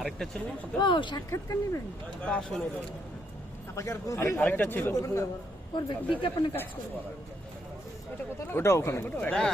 আরেকটা ছিল না? ও সাক্ষাৎকার নেবেন? পাঁচশো আরেকটা ছিল। করবে বিজ্ঞাপনে কাজ করবে। ওটা ওখানে।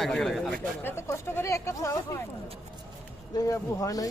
এক জায়গায় লাগে, এত কষ্ট করে এক কাপ খাওয়া দেখি আপু হয় নাই?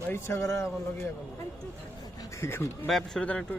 ভাই ইচ্ছা করে আমার লগে এখন। ভাই আপনি সরে একটু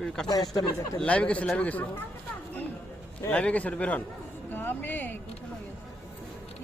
লাইভে গেছে লাইভে গেছে। লাইভে গেছে বের হন। ঘামে গুছানো গেছে।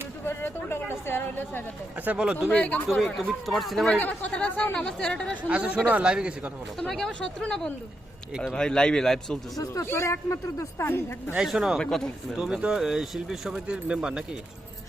ইউটিউবাররা তো উল্টা শেয়ার হইলে সাজাতে আচ্ছা বলো তুমি তুমি তুমি তোমার সিনেমার আমার কথাটা চাও আমার চেহারাটা সুন্দর আচ্ছা শোনো লাইভে গেছি কথা বলো। তোমরা কি আমার শত্রু না বন্ধু? আরে ভাই লাইভে লাইভ চলতেছে। দোস্ত তোর একমাত্র দোস্ত আমি এই শোনো তুমি তো শিল্পী সমিতির মেম্বার নাকি?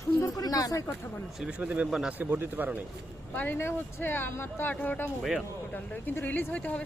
সুন্দর করে গোছাই কথা বলো। শিল্পী সমিতির মেম্বার আজকে ভোট দিতে পারো নাই। পারি না হচ্ছে আমার তো আঠারোটা মুভি টোটাল কিন্তু রিলিজ হইতে হবে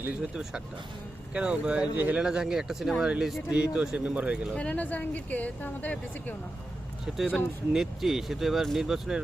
রিলিজ হবে সাতটা। কেন যে হেলেনা জাহাঙ্গীর একটা সিনেমা রিলিজ দিয়েই তো সে মেম্বার হয়ে গেল। হেলেনা জাহাঙ্গীরকে তা আমাদের এফডিসি কেউ না। সে তো এবার নেত্রী সে তো এবার নির্বাচনের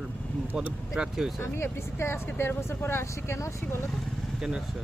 পদপ্রার্থী হয়েছে। আমি এফডিসিতে আজকে দেড় বছর পরে আসছি কেন আসছি বলো তো? কেন আসছো?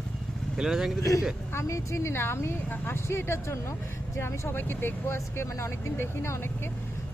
হেলেনা জাহাঙ্গীর দেখতে? আমি চিনি না আমি আসছি এটার জন্য যে আমি সবাইকে দেখব আজকে মানে অনেকদিন দেখি না অনেককে।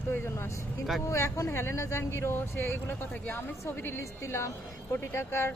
তো এই জন্য আসি কিন্তু এখন হেলেনা জাহাঙ্গীরও সে এগুলোর কথা কি? আমি ছবি রিলিজ দিলাম কোটি টাকার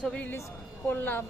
ছবি রিলিজ করলাম।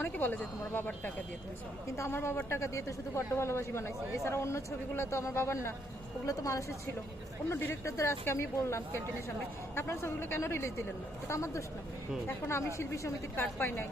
অনেকে বলে যে তোমার বাবার টাকা দিয়ে তুমি ছবি কিন্তু আমার বাবার টাকা দিয়ে তো শুধু বড্ড ভালোবাসি বানাইছি। এছাড়া অন্য ছবিগুলো তো আমার বাবার না ওগুলো তো মানুষের ছিল। অন্য ডিরেক্টরদের আজকে আমি বললাম ক্যান্টিনের সামনে আপনার ছবিগুলো কেন রিলিজ দিলেন না? তো আমার দোষ না। এখন আমি শিল্পী সমিতির কার্ড পাই নাই।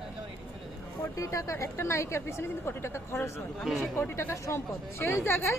কোটি টাকার একটা নায়িকার পিছনে কিন্তু কোটি টাকা খরচ হয়। আমি সেই কোটি টাকার সম্পদ। সেই জায়গায়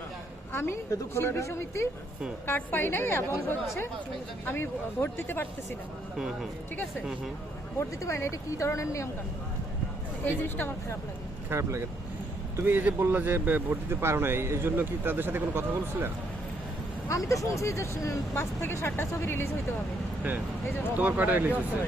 আমি শিল্পী সমিতি কার্ড পাই নাই এবং হচ্ছে আমি ভোট দিতে পারতেছি না। ঠিক আছে? ভোট দিতে পারি না এটা কি ধরনের নিয়ম কানুন এই জিনিসটা আমার খারাপ লাগে। খারাপ লাগে। তুমি এই যে বললা যে ভোট দিতে পারো না এই জন্য কি তাদের সাথে কোনো কথা বলছিলে? আমি তো শুনছি যে পাঁচ থেকে সাতটা ছবি রিলিজ হইতে হবে। হ্যাঁ। তোমার কয়টা রিলিজ হচ্ছে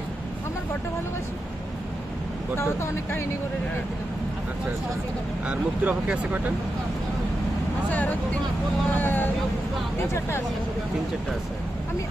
আমার বড্ড ভালোবাসি। তাও তো অনেক কাহিনী করে রিলিজ দিলাম। আচ্ছা আচ্ছা। আর মুক্তির অপেক্ষা আছে কয়টা? তিন আহ, তিন চারটা আছে। আমি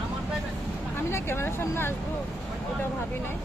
আমি না ক্যামেরার সামনে আসব ওটা ভাবি নাই।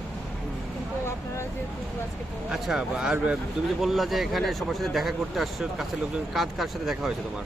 কিন্তু আপনারা যেহেতু আচ্ছা আর তুমি যে বললা যে এখানে সবার সাথে দেখা করতে আসছো কাছের লোকজন কার কার সাথে দেখা হয়েছে তোমার?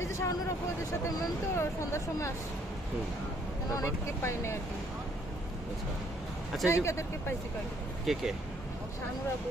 এই যে শাহানুর আপুদের সাথে আমি তো সন্ধ্যার সময় আসি অনেককে পাই না আর কি। আচ্ছা। এই যে পাইছি কয়েকটা। কে কে? শাহানুর আপু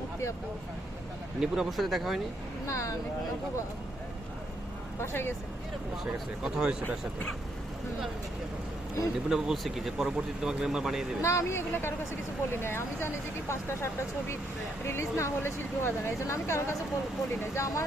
মুক্তি আপু। নিপুণ আপুর সাথে দেখা হয়নি? না নিপুণ আপু বা- বাসায় গেছে কথা হয়েছে তার সাথে। নিপুণ আপু বলছে কি যে পরবর্তীতে তোমাকে মেম্বার বানিয়ে দেবে? না আমি এগুলো কারোর কাছে কিছু বলি নাই। আমি জানি যে কি পাঁচটা সাতটা ছবি রিলিজ না হলে শিল্পী হওয়া যায় না। এই জন্য আমি কারোর কাছে বলি না যে আমার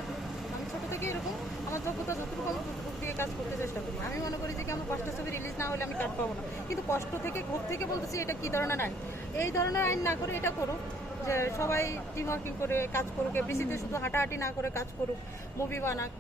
আমি ছোট থেকে এরকম আমার যোগ্যতা যতটুকু আমি ততটুকু দিয়ে কাজ করতে চেষ্টা করি। আমি মনে করি যে কি আমার পাঁচটা ছবি রিলিজ না হলে আমি কাজ পাবো না। কিন্তু কষ্ট থেকে ঘুর থেকে বলতেছি এটা কি ধরনের আইন? এই ধরনের আইন না করে এটা করুক। যে সবাই টিম ওয়ার্কিং করে কাজ করুক এফডিসিতে শুধু হাঁটাহাঁটি না করে কাজ করুক মুভি বানাক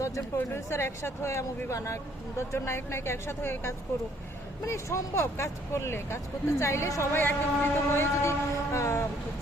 দশজন প্রডিউসার একসাথে হয়ে মুভি বানাক দশজন নায়ক নায়িকা একসাথে হয়ে কাজ করুক। মানে সম্ভব কাজ করলে কাজ করতে চাইলে সবাই একত্রিত হয়ে যদি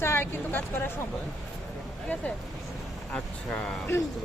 চায় কিন্তু কাজ করা সম্ভব। ঠিক আছে? আচ্ছা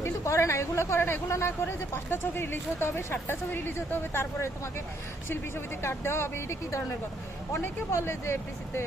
কিন্তু করে না এগুলো করে না এগুলো না করে যে পাঁচটা ছবি রিলিজ হতে হবে সাতটা ছবি রিলিজ হতে হবে তারপরে তোমাকে শিল্পী ছবিতে কার্ড দেওয়া হবে এটা কি ধরনের কথা? অনেকে বলে যে এফডিসিতে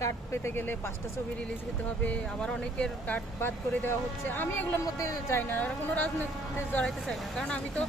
কার্ড পেতে গেলে পাঁচটা ছবি রিলিজ হতে হবে, আবার অনেকের কার্ড বাদ করে দেওয়া হচ্ছে। আমি এগুলোর মধ্যে যাই না, আর কোনো রাজনীতিতে জড়াইতে চাই না। কারণ আমি তো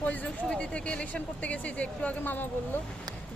প্রযোজক সমিতি থেকে ইলেকশন করতে গেছি যে একটু আগে মামা বলল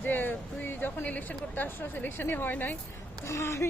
যে তুই যখন ইলেকশন করতে আসছো ইলেকশনই হয় নাই। আমি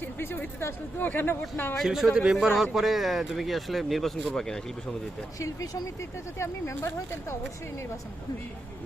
শিল্পী সমিতিতে আসলে তো ওখানে ভোট না হয় শিল্পী এগুলো মেম্বার হওয়ার পরে তুমি কি আসলে নির্বাচন করবা কিনা শিল্পী সমিতিতে? শিল্পী সমিতিতে যদি আমি মেম্বার হই তাহলে তো অবশ্যই নির্বাচন করব।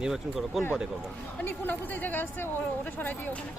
নির্বাচন করব কোন পদে করবা? নিপুণ আপু যে জায়গা আছে ও- ওটা সরাই দিয়ে ওখানে।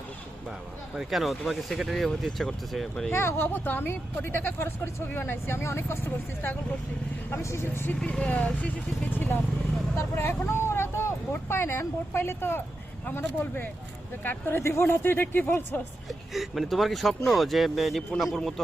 বাহ। মানে কেন? তোমাকে সেক্রেটারি হতে ইচ্ছা করতেছে মানে হ্যাঁ হব তো। আমি কোটি টাকা খরচ করে ছবি বানাইছি আমি অনেক কষ্ট করছি স্ট্রাগল করছি। আমি শিশু শিল্পী শিশু শিল্পী ছিলাম। তারপরে এখনও ভোট পায় না ভোট পাইলে তো আমরা বলবে যে কাট করে দিব না তুই এটা কি বলছস? মানে তোমার কি স্বপ্ন যে নিপুণ মতো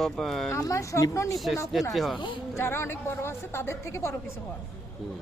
আমার স্বপ্ন নিপ- নিপুণ না নেত্রী হওয়া? শুধু, যারা অনেক বড় আছে তাদের থেকে বড় কিছু হওয়া।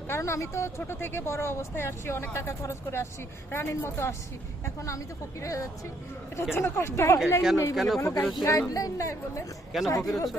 কারণ আমি তো ছোট থেকে বড় অবস্থায় আসছি অনেক টাকা খরচ করে আসছি রানীর মতো আসছি। এখন আমি তো ফকির হয়ে যাচ্ছি। এটা জন্য কষ্ট কেন? কেন? ফকির হচ্ছে গাইডলাইন নাই বলে। কেন ফকির হচ্ছে?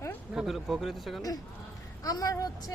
হ্যাঁ? ফকির ফকির হতেছে কেন? আমার হচ্ছে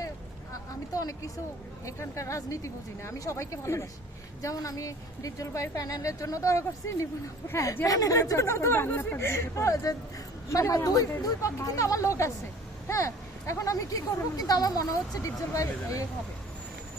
আমি তো অনেক কিছু এখানকার রাজনীতি বুঝি না আমি সবাইকে ভালোবাসি। যেমন আমি ডিজল ভাই প্যানেলের জন্য দয়া করছি মানে আমার লোক আছে। হ্যাঁ এখন আমি কি করব কিন্তু আমার মনে হচ্ছে ডিজল ভাই হবে।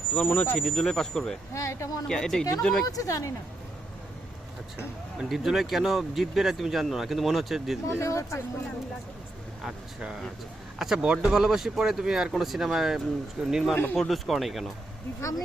তোমার মনে হচ্ছে ডিজল ভাই পাস করবে? হ্যাঁ এটা মনে হচ্ছে। জানি না। আচ্ছা মানে ডিজল কেন জিতবে তুমি জানো না কিন্তু মনে হচ্ছে জিতবে। আচ্ছা আচ্ছা। আচ্ছা বড্ড ভালোবাসি পরে তুমি আর কোনো সিনেমা নির্মাণ বা প্রডিউস করো নাই কেন? আমি